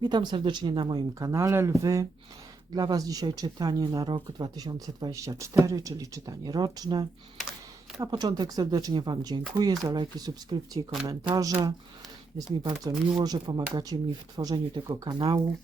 Witam serdecznie na moim kanale Lwy. Dla Was dzisiaj czytanie na rok 2024, czyli czytanie roczne. Na początek serdecznie Wam dziękuję za lajki, subskrypcje i komentarze. Jest mi bardzo miło, że pomagacie mi w tworzeniu tego kanału.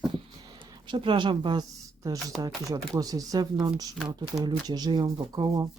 Przepraszam Was też za jakieś odgłosy z zewnątrz. No tutaj ludzie żyją wokoło.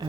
Eee,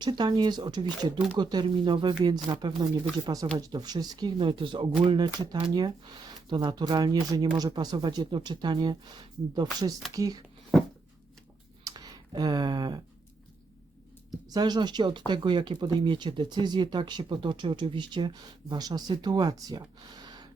Czytanie jest oczywiście długoterminowe, więc na pewno nie będzie pasować do wszystkich. No i to jest ogólne czytanie. To naturalnie, że nie może pasować jedno czytanie do wszystkich. E, w zależności od tego, jakie podejmiecie decyzje, tak się potoczy oczywiście Wasza sytuacja.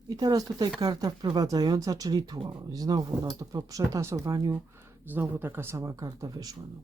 I teraz tutaj karta wprowadzająca, czyli tło. Znowu, no to po przetasowaniu znowu taka sama karta wyszła. No.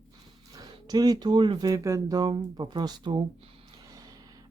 Czyli tu lwy będą po prostu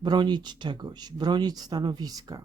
bronić czegoś, bronić stanowiska,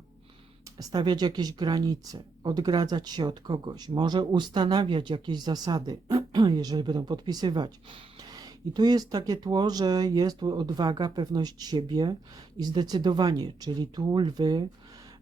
stawiać jakieś granice, odgradzać się od kogoś, może ustanawiać jakieś zasady, jeżeli będą podpisywać. I tu jest takie tło, że jest odwaga, pewność siebie i zdecydowanie, czyli tu lwy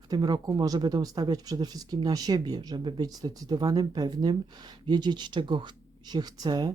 w tym roku może będą stawiać przede wszystkim na siebie, żeby być zdecydowanym, pewnym, wiedzieć czego ch się chce,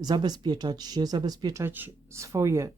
zabezpieczać się, zabezpieczać swoje,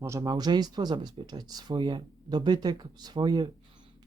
może małżeństwo, zabezpieczać swoje dobytek, swoje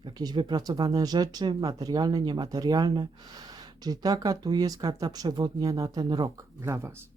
jakieś wypracowane rzeczy, materialne, niematerialne. Czyli taka tu jest karta przewodnia na ten rok dla Was.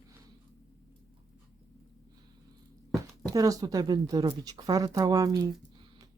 Teraz tutaj będę robić kwartałami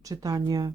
czytanie.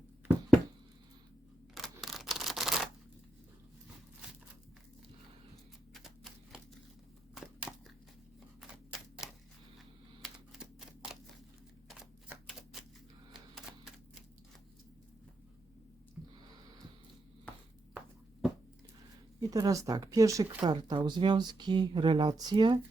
I teraz tak, pierwszy kwartał związki, relacje,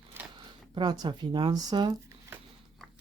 praca, finanse,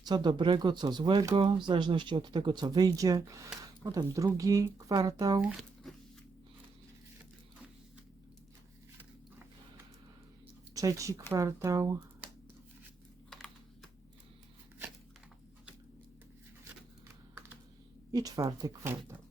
co dobrego, co złego, w zależności od tego, co wyjdzie. Potem drugi kwartał. Trzeci kwartał. I czwarty kwartał.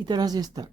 I teraz jest tak.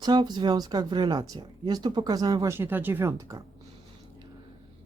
Co w związkach, w relacjach? Jest tu pokazana właśnie ta dziewiątka.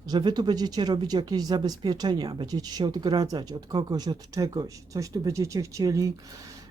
Że wy tu będziecie robić jakieś zabezpieczenia, będziecie się odgradzać od kogoś, od czegoś. Coś tu będziecie chcieli,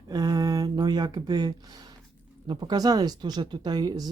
e, no jakby, no pokazane jest tu, że tutaj z,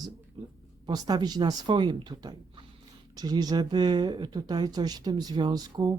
z, postawić na swoim tutaj. Czyli żeby tutaj coś w tym związku,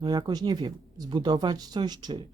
no jakoś, nie wiem, zbudować coś, czy,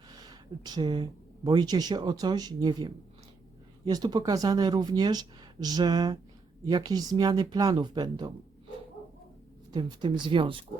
czy boicie się o coś, nie wiem jest tu pokazane również, że jakieś zmiany planów będą w tym, w tym związku.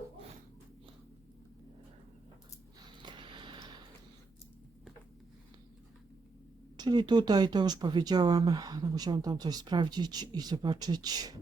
Czyli tutaj to już powiedziałam, no musiałam tam coś sprawdzić i zobaczyć.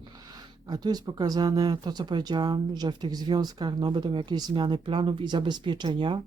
A tu jest pokazane to, co powiedziałam, że w tych związkach no, będą jakieś zmiany planów i zabezpieczenia.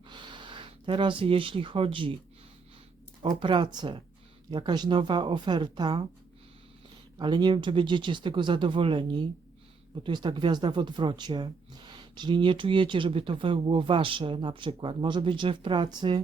Teraz, jeśli chodzi o pracę, jakaś nowa oferta, ale nie wiem, czy będziecie z tego zadowoleni, bo tu jest ta gwiazda w odwrocie. Czyli nie czujecie, żeby to było wasze na przykład. Może być, że w pracy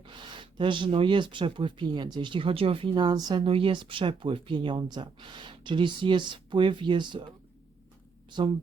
też no, jest przepływ pieniędzy. Jeśli chodzi o finanse, no jest przepływ pieniądza. Czyli jest wpływ, jest, są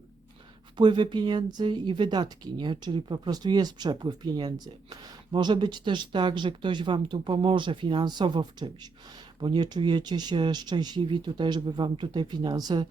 wpływy pieniędzy i wydatki, nie? Czyli po prostu jest przepływ pieniędzy. Może być też tak, że ktoś wam tu pomoże finansowo w czymś bo nie czujecie się szczęśliwi tutaj, żeby wam tutaj finanse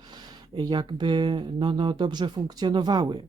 jakby no, no dobrze funkcjonowały.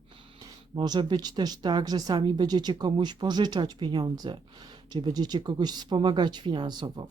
Może być też tak, że sami będziecie komuś pożyczać pieniądze, czy będziecie kogoś wspomagać finansowo,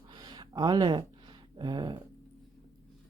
ale E,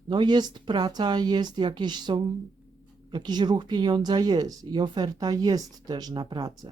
No jest praca, jest jakieś są, jakiś ruch pieniądza jest i oferta jest też na pracę.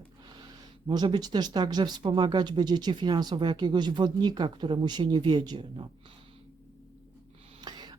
Może być też tak, że wspomagać będziecie finansowo jakiegoś wodnika, któremu się nie wiedzie. No.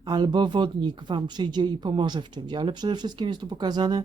Albo wodnik wam przyjdzie i pomoże w czymś, ale przede wszystkim jest tu pokazane,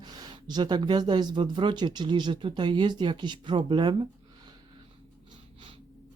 że ta gwiazda jest w odwrocie, czyli że tutaj jest jakiś problem,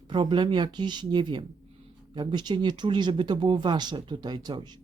problem jakiś, nie wiem, jakbyście nie czuli, żeby to było wasze tutaj coś,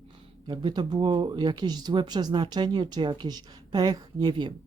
jakby to było jakieś złe przeznaczenie, czy jakiś pech, nie wiem,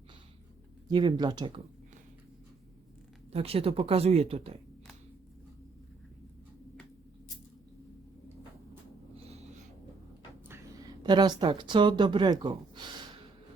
nie wiem dlaczego. Tak się to pokazuje tutaj. Teraz tak, co dobrego,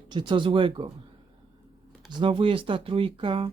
czy co złego? Znowu jest ta trójka,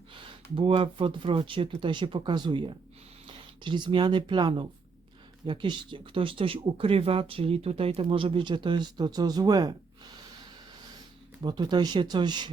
była w odwrocie, tutaj się pokazuje. Czyli zmiany planów. Jakieś, ktoś coś ukrywa, czyli tutaj to może być, że to jest to, co złe. Bo tutaj się coś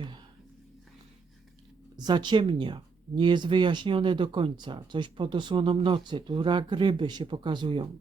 zaciemnia, nie jest wyjaśnione do końca. Coś pod osłoną nocy, tu rak ryby się pokazują.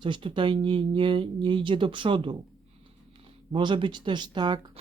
Coś tutaj nie, nie, nie idzie do przodu. Może być też tak,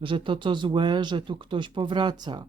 że to co złe, że tu ktoś powraca,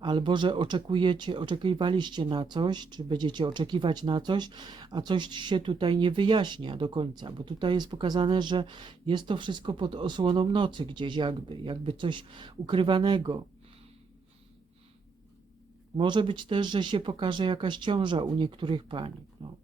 albo że oczekujecie, oczekiwaliście na coś, czy będziecie oczekiwać na coś, a coś się tutaj nie wyjaśnia do końca, bo tutaj jest pokazane, że jest to wszystko pod osłoną nocy gdzieś jakby, jakby coś ukrywanego. Może być też, że się pokaże jakaś ciąża u niektórych pań. No.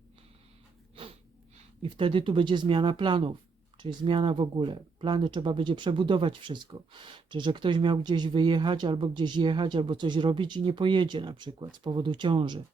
I wtedy tu będzie zmiana planów, czyli zmiana w ogóle. Plany trzeba będzie przebudować wszystko. Czy że ktoś miał gdzieś wyjechać, albo gdzieś jechać, albo coś robić i nie pojedzie na przykład z powodu ciąży.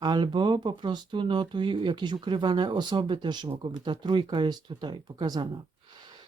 Albo po prostu, no tu jakieś ukrywane osoby też mogą być. Ta trójka jest tutaj pokazana.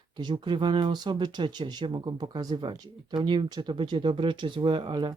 Jakieś ukrywane osoby trzecie się mogą pokazywać. I to nie wiem, czy to będzie dobre, czy złe, ale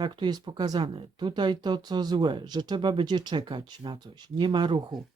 tak tu jest pokazane. Tutaj to, co złe, że trzeba będzie czekać na coś. Nie ma ruchu.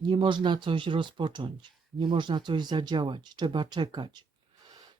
Nie można coś rozpocząć. Nie można coś zadziałać. Trzeba czekać.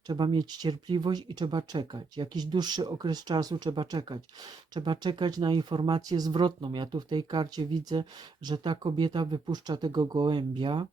Trzeba mieć cierpliwość i trzeba czekać. Jakiś dłuższy okres czasu trzeba czekać. Trzeba czekać na informację zwrotną. Ja tu w tej karcie widzę, że ta kobieta wypuszcza tego gołębia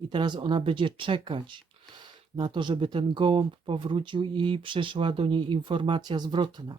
i teraz ona będzie czekać na to, żeby ten gołąb powrócił i przyszła do niej informacja zwrotna.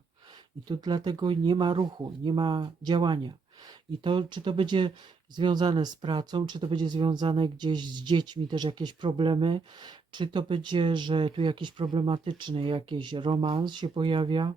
I tu dlatego nie ma ruchu, nie ma działania. I to, czy to będzie związane z pracą, czy to będzie związane gdzieś z dziećmi, też jakieś problemy, czy to będzie, że tu jakiś problematyczny, jakiś romans się pojawia.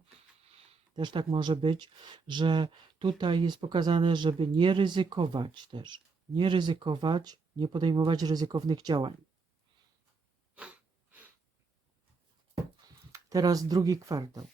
Też tak może być, że tutaj jest pokazane, żeby nie ryzykować też. Nie ryzykować, nie podejmować ryzykownych działań. Teraz drugi kwartał.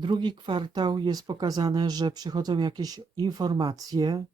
Drugi kwartał jest pokazane, że przychodzą jakieś informacje,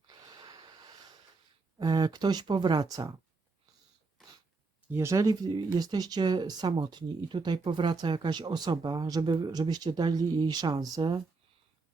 e, ktoś powraca. Jeżeli jesteście samotni i tutaj powraca jakaś osoba, żeby, żebyście dali jej szansę,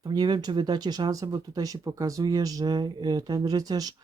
to nie wiem, czy wydacie szansę, bo tutaj się pokazuje, że e, ten rycerz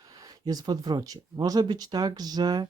jest w odwrocie. Może być tak, że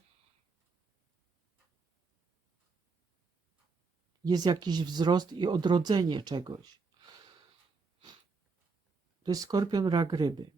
jest jakiś wzrost i odrodzenie czegoś. To jest skorpion, rak, ryby.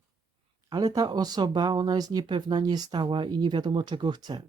Ale ta osoba, ona jest niepewna, niestała i nie wiadomo czego chce.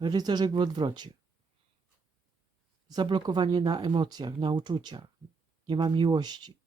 Rycerzek w odwrocie. Zablokowanie na emocjach, na uczuciach. Nie ma miłości.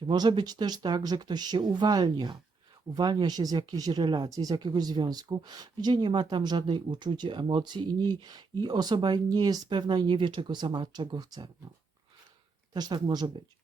Może być też tak, że ktoś się uwalnia. Uwalnia się z jakiejś relacji, z jakiegoś związku, gdzie nie ma tam żadnej uczuć, emocji i, nie, i osoba nie jest pewna i nie wie, czego sama, czego chce. No. Też tak może być.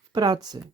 W pracy.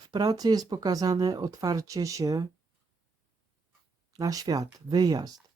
W pracy jest pokazane otwarcie się na świat, wyjazd,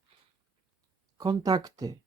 kontakty.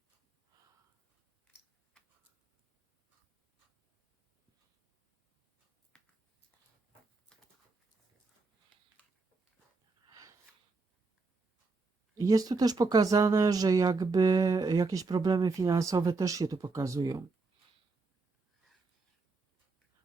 Jest tu też pokazane, że jakby jakieś problemy finansowe też się tu pokazują.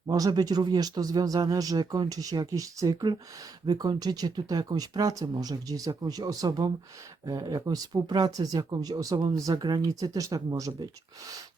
Może być również to związane, że kończy się jakiś cykl, wy kończycie tutaj jakąś pracę, może gdzieś z jakąś osobą, e, jakąś współpracę z jakąś osobą z zagranicy, też tak może być.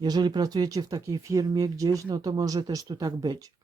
Jeżeli pracujecie w takiej firmie gdzieś, no to może też tu tak być.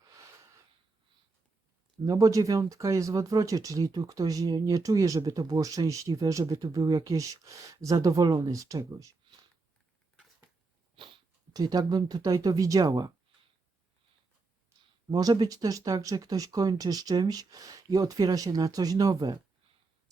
No bo dziewiątka jest w odwrocie, czyli tu ktoś nie, czuje, żeby to było szczęśliwe, żeby tu był jakiś zadowolony z czegoś. Czyli tak bym tutaj to widziała. Może być też tak, że ktoś kończy z czymś i otwiera się na coś nowe,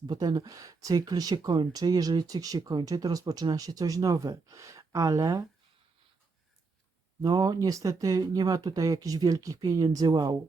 bo ten cykl się kończy. Jeżeli cykl się kończy, to rozpoczyna się coś nowe, ale no niestety nie ma tutaj jakichś wielkich pieniędzy wow.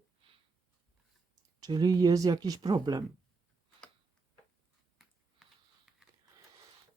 Czyli jest jakiś problem.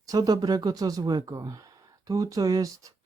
Co dobrego, co złego. Tu co jest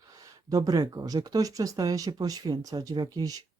dobrego, że ktoś przestaje się poświęcać w jakiejś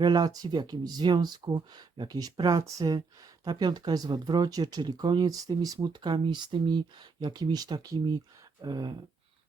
relacji, w jakimś związku, w jakiejś pracy. Ta piątka jest w odwrocie, czyli koniec z tymi smutkami, z tymi jakimiś takimi e,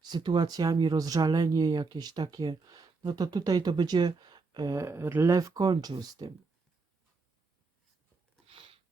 sytuacjami, rozżalenie jakieś takie. No to tutaj to będzie e, lew kończył z tym.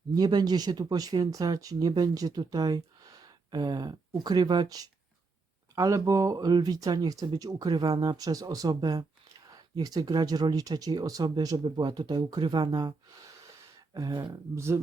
Nie będzie się tu poświęcać, nie będzie tutaj e, ukrywać, albo lwica nie chce być ukrywana przez osobę, nie chce grać roli trzeciej osoby, żeby była tutaj ukrywana. E,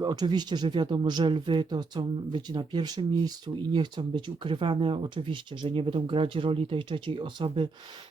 oczywiście, że wiadomo, że lwy to chcą być na pierwszym miejscu i nie chcą być ukrywane. Oczywiście, że nie będą grać roli tej trzeciej osoby.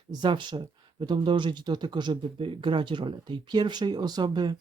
Zawsze będą dążyć do tego, żeby by grać rolę tej pierwszej osoby.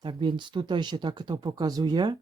Tak więc tutaj się tak to pokazuje.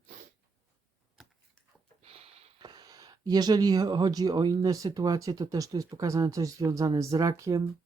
Jeżeli chodzi o inne sytuacje, to też tu jest pokazane coś związane z rakiem.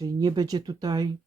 Czyli nie będzie tutaj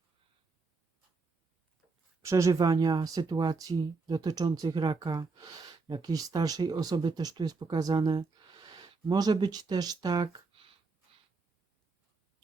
przeżywania sytuacji dotyczących raka. Jakiejś starszej osoby też tu jest pokazane. Może być też tak,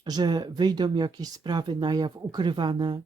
że wyjdą jakieś sprawy na jaw ukrywane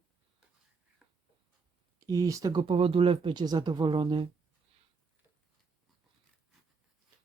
i z tego powodu lew będzie zadowolony.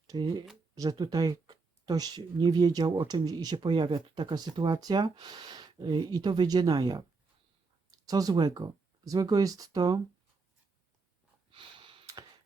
Czyli, że tutaj ktoś nie wiedział o czymś i się pojawia tu taka sytuacja i to wyjdzie na jaw. Co złego? Złego jest to,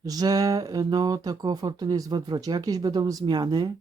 że no, to koło jest w odwrocie. Jakieś będą zmiany.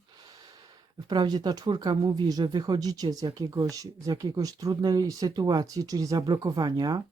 Wprawdzie ta czwórka mówi, że wychodzicie z jakiegoś, z jakiegoś trudnej sytuacji, czyli zablokowania,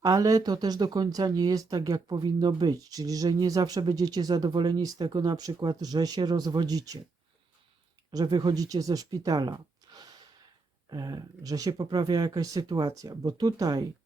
ale to też do końca nie jest tak, jak powinno być, czyli że nie zawsze będziecie zadowoleni z tego na przykład, że się rozwodzicie, że wychodzicie ze szpitala, że się poprawia jakaś sytuacja, bo tutaj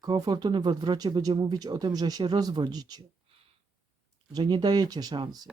koło fortuny w odwrocie będzie mówić o tym, że się rozwodzicie, że nie dajecie szansy.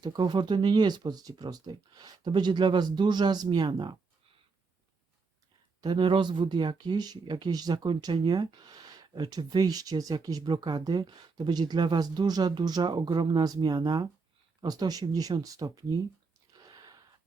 To koło fortuny nie jest w pozycji prostej. To będzie dla Was duża zmiana ten rozwód jakiś, jakieś zakończenie, e, czy wyjście z jakiejś blokady, to będzie dla Was duża, duża, ogromna zmiana o 180 stopni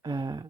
e,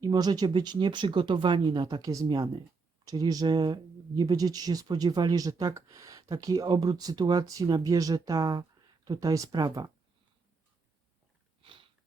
i możecie być nieprzygotowani na takie zmiany. Czyli, że nie będziecie się spodziewali, że tak, taki obrót sytuacji nabierze ta tutaj sprawa.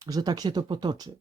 Że tak się to potoczy.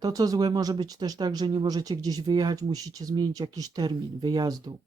To, co złe, może być też tak, że nie możecie gdzieś wyjechać, musicie zmienić jakiś termin wyjazdu.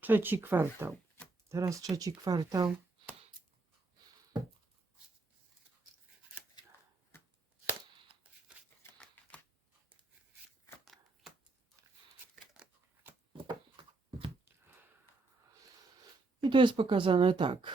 Trzeci kwartał. Teraz trzeci kwartał. I tu jest pokazane tak,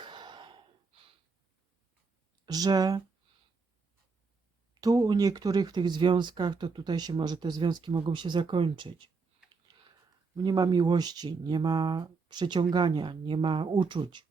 że tu u niektórych w tych związkach, to tutaj się może te związki mogą się zakończyć. Nie ma miłości, nie ma przyciągania, nie ma uczuć.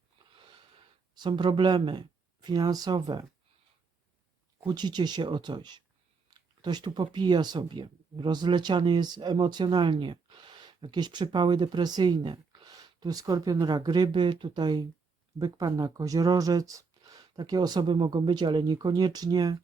Są problemy finansowe. Kłócicie się o coś. Ktoś tu popija sobie. Rozleciany jest emocjonalnie. Jakieś przypały depresyjne tu skorpion, rak, ryby, tutaj byk, panna, koziorożec. Takie osoby mogą być, ale niekoniecznie.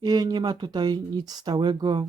I nie ma tutaj nic stałego.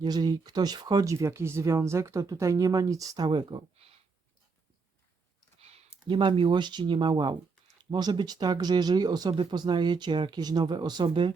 Jeżeli ktoś wchodzi w jakiś związek, to tutaj nie ma nic stałego. Nie ma miłości, nie ma wow. Może być tak, że jeżeli osoby poznajecie, jakieś nowe osoby,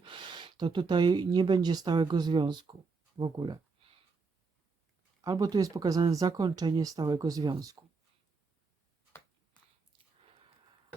to tutaj nie będzie stałego związku w ogóle. Albo tu jest pokazane zakończenie stałego związku.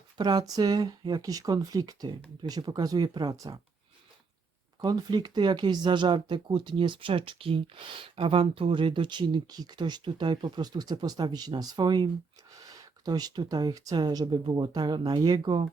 W pracy jakieś konflikty. Tu się pokazuje praca. Konflikty jakieś zażarte, kłótnie, sprzeczki, awantury, docinki. Ktoś tutaj po prostu chce postawić na swoim. Ktoś tutaj chce, żeby było ta, na jego.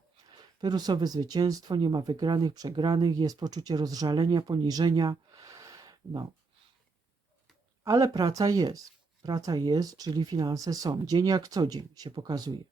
Wyrusowe zwycięstwo, nie ma wygranych, przegranych, jest poczucie rozżalenia, poniżenia. No. Ale praca jest. Praca jest, czyli finanse są. Dzień jak co dzień się pokazuje.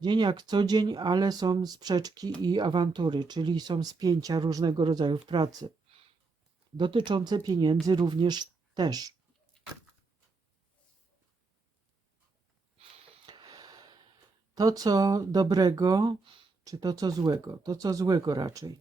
Dzień jak co dzień, ale są sprzeczki i awantury, czyli są spięcia różnego rodzaju w pracy. Dotyczące pieniędzy również też. To, co dobrego, czy to, co złego? To, co złego raczej.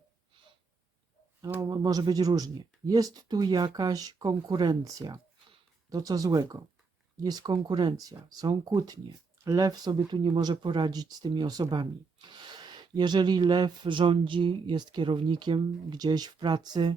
No, może być różnie. Jest tu jakaś konkurencja. To, co złego. Jest konkurencja. Są kłótnie. Lew sobie tu nie może poradzić z tymi osobami. Jeżeli lew rządzi, jest kierownikiem gdzieś w pracy,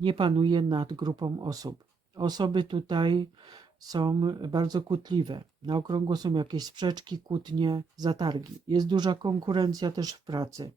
nie panuje nad grupą osób. Osoby tutaj są bardzo kłótliwe. Na okrągło są jakieś sprzeczki, kłótnie, zatargi. Jest duża konkurencja też w pracy.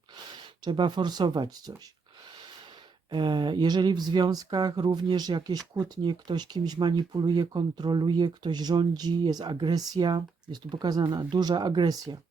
Trzeba forsować coś. E, Jeżeli w związkach również jakieś kłótnie, ktoś kimś manipuluje, kontroluje, ktoś rządzi, jest agresja, jest tu pokazana duża agresja.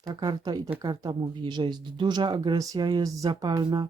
Ta karta i ta karta mówi, że jest duża agresja, jest zapalna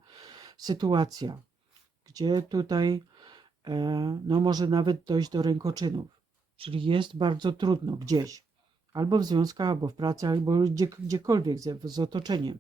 sytuacja, gdzie tutaj no może nawet dojść do rękoczynów. Czyli jest bardzo trudno gdzieś, albo w związkach, albo w pracy, albo gdzie, gdziekolwiek z, z otoczeniem.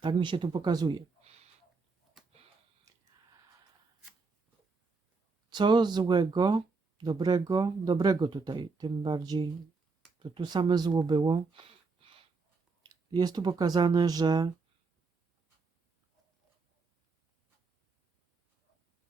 Tak mi się tu pokazuje. Co złego, dobrego, dobrego tutaj, tym bardziej, to tu same zło było. Jest tu pokazane, że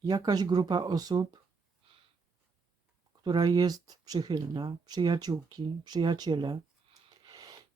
jakaś grupa osób, która jest przychylna, przyjaciółki, przyjaciele,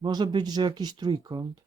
może być, że jakiś trójkąt,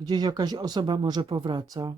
gdzieś jakaś osoba może powraca,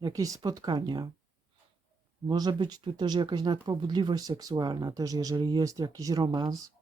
jakieś spotkania. Może być tu też jakaś nadpobudliwość seksualna, też jeżeli jest jakiś romans.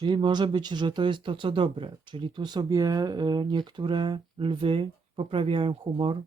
Czyli może być, że to jest to, co dobre. Czyli tu sobie e, niektóre lwy poprawiają humor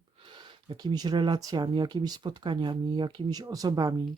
jakimiś relacjami, jakimiś spotkaniami, jakimiś osobami.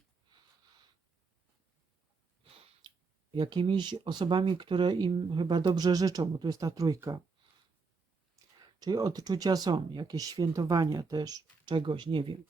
Jakimiś osobami, które im chyba dobrze życzą, bo tu jest ta trójka. Czyli odczucia są, jakieś świętowania też, czegoś, nie wiem.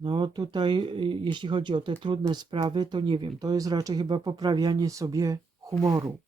No tutaj, y, jeśli chodzi o te trudne sprawy, to nie wiem, to jest raczej chyba poprawianie sobie humoru.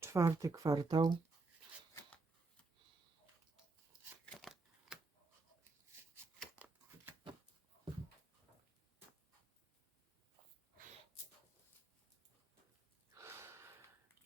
Czwarty kwartał.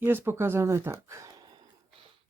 Jest pokazane tak.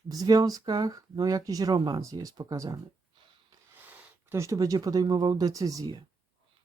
W związkach, no jakiś romans jest pokazany. Ktoś tu będzie podejmował decyzje.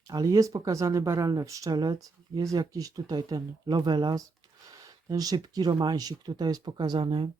Ale jest pokazany baralny wszczelec, jest jakiś tutaj ten lovelas, ten szybki romansik tutaj jest pokazany.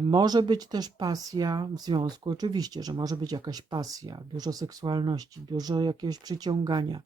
Może być też pasja w związku, oczywiście, że może być jakaś pasja, dużo seksualności, dużo jakiegoś przyciągania,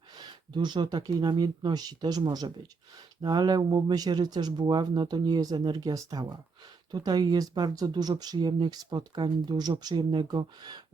dużo takiej namiętności też może być. No ale umówmy się, rycerz buław, no to nie jest energia stała. Tutaj jest bardzo dużo przyjemnych spotkań, dużo przyjemnego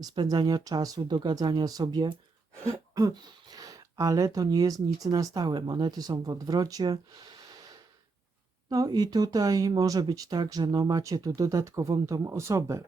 spędzania czasu, dogadzania sobie, ale to nie jest nic na stałe. Monety są w odwrocie. No i tutaj może być tak, że no macie tu dodatkową tą osobę,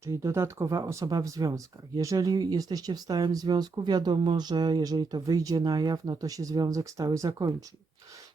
czyli dodatkowa osoba w związkach. Jeżeli jesteście w stałym związku, wiadomo, że jeżeli to wyjdzie na jaw, no to się związek stały zakończy.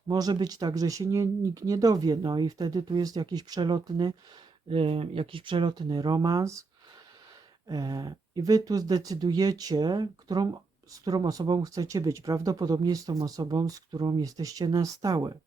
Może być tak, że się nie, nikt nie dowie, no i wtedy tu jest jakiś przelotny, y, jakiś przelotny romans e, i wy tu zdecydujecie, którą, z którą osobą chcecie być. Prawdopodobnie z tą osobą, z którą jesteście na stałe.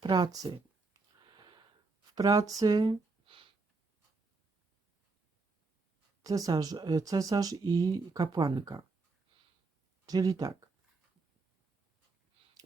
Pracy. Pracy cesarz, e, cesarz i kapłanka. Czyli tak.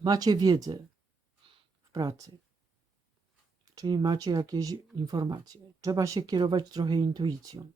Macie wiedzę w pracy, czyli macie jakieś informacje. Trzeba się kierować trochę intuicją.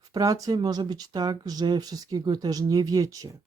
W pracy może być tak, że wszystkiego też nie wiecie,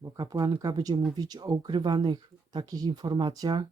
bo kapłanka będzie mówić o ukrywanych takich informacjach,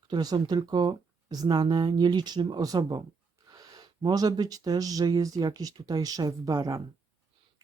które są tylko znane nielicznym osobom. Może być też, że jest jakiś tutaj szef baran,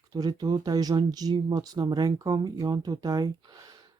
który tutaj rządzi mocną ręką i on tutaj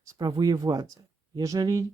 sprawuje władzę. Jeżeli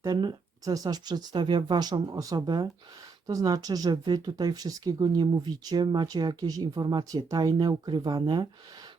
ten cesarz przedstawia waszą osobę, to znaczy, że wy tutaj wszystkiego nie mówicie, macie jakieś informacje tajne, ukrywane.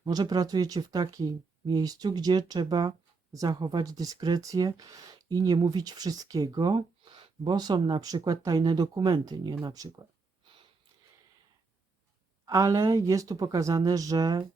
Może pracujecie w takim miejscu, gdzie trzeba zachować dyskrecję i nie mówić wszystkiego, bo są na przykład tajne dokumenty, nie na przykład. Ale jest tu pokazane, że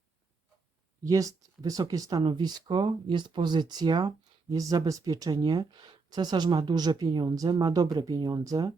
jest wysokie stanowisko, jest pozycja, jest zabezpieczenie. Cesarz ma duże pieniądze, ma dobre pieniądze,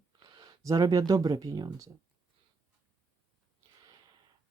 zarabia dobre pieniądze.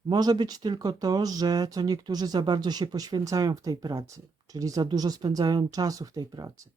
Może być tylko to, że co niektórzy za bardzo się poświęcają w tej pracy, czyli za dużo spędzają czasu w tej pracy.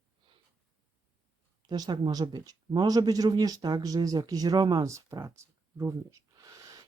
Też tak może być. Może być również tak, że jest jakiś romans w pracy. Również.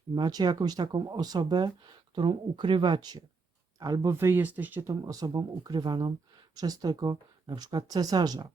I macie jakąś taką osobę, którą ukrywacie. Albo wy jesteście tą osobą ukrywaną przez tego na przykład cesarza.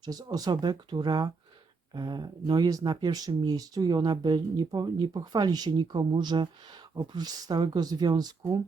Przez osobę, która e, no, jest na pierwszym miejscu i ona by nie, po, nie pochwali się nikomu, że oprócz stałego związku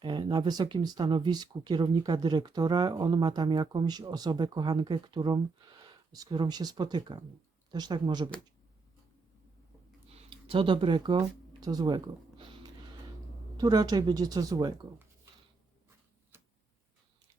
e, na wysokim stanowisku kierownika dyrektora, on ma tam jakąś osobę, kochankę, którą, z którą się spotyka. Też tak może być. Co dobrego, co złego. Tu raczej będzie co złego.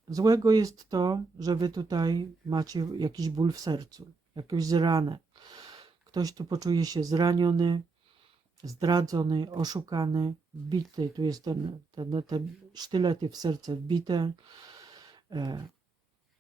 Złego jest to, że wy tutaj macie jakiś ból w sercu, jakąś zranę. Ktoś tu poczuje się zraniony, zdradzony, oszukany, wbity. Tu jest ten, ten, te sztylety w serce wbite, e,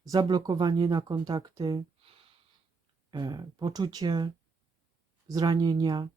zablokowanie na kontakty, poczucie zranienia,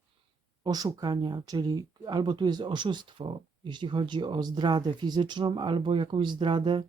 oszukania, czyli albo tu jest oszustwo, jeśli chodzi o zdradę fizyczną, albo jakąś zdradę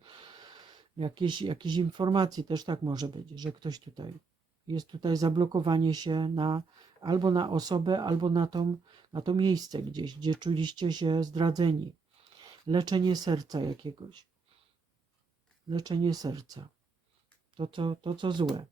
jakieś, jakieś informacji, też tak może być, że ktoś tutaj jest tutaj zablokowanie się na albo na osobę, albo na, tą, na to miejsce gdzieś, gdzie czuliście się zdradzeni. Leczenie serca jakiegoś. Leczenie serca. To co, to, co złe.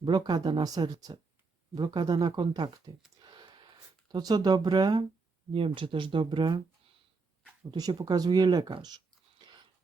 Blokada na serce. Blokada na kontakty. To, co dobre, nie wiem, czy też dobre, bo tu się pokazuje lekarz.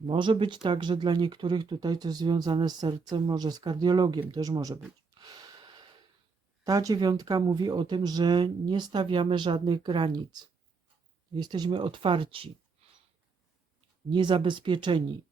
Może być tak, że dla niektórych tutaj coś związane z sercem, może z kardiologiem też może być. Ta dziewiątka mówi o tym, że nie stawiamy żadnych granic. Jesteśmy otwarci, niezabezpieczeni.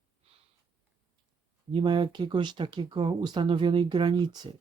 Nie ma jakiegoś takiego ustanowionej granicy.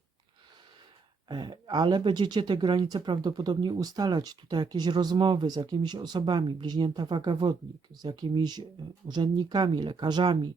E, ale będziecie te granice prawdopodobnie ustalać. Tutaj jakieś rozmowy z jakimiś osobami, bliźnięta waga wodnik, z jakimiś e, urzędnikami, lekarzami.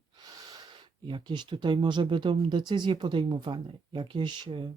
Jakieś tutaj może będą decyzje podejmowane, jakieś, e,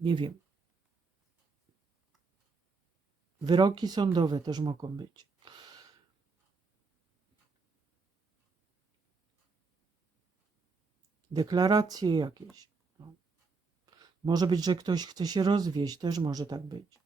nie wiem, wyroki sądowe też mogą być. Deklaracje jakieś. Może być, że ktoś chce się rozwieść, też może tak być.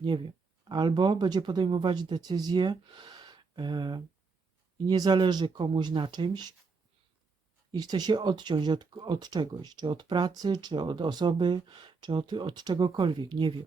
Nie wiem. Albo będzie podejmować decyzje i nie zależy komuś na czymś i chce się odciąć od, od czegoś, czy od pracy, czy od osoby, czy od, od czegokolwiek, nie wiem.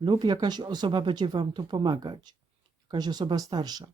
Lub jakaś osoba będzie wam tu pomagać, jakaś osoba starsza.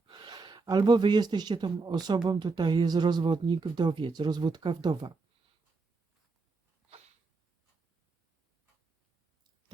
Albo wy jesteście tą osobą, tutaj jest rozwodnik, wdowiec, rozwódka, wdowa.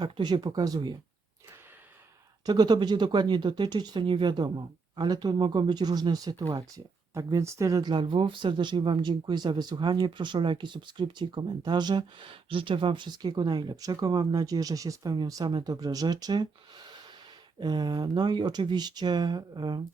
Tak tu się pokazuje. Czego to będzie dokładnie dotyczyć, to nie wiadomo, ale tu mogą być różne sytuacje. Tak więc tyle dla Lwów. Serdecznie Wam dziękuję za wysłuchanie. Proszę o lajki, subskrypcje i komentarze. Życzę Wam wszystkiego najlepszego. Mam nadzieję, że się spełnią same dobre rzeczy. E, no i oczywiście e,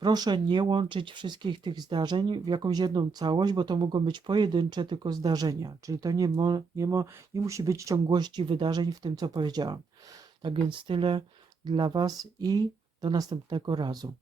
Proszę nie łączyć wszystkich tych zdarzeń w jakąś jedną całość, bo to mogą być pojedyncze tylko zdarzenia. Czyli to nie, mo, nie, mo, nie musi być ciągłości wydarzeń w tym, co powiedziałam. Tak więc tyle dla Was i do następnego razu.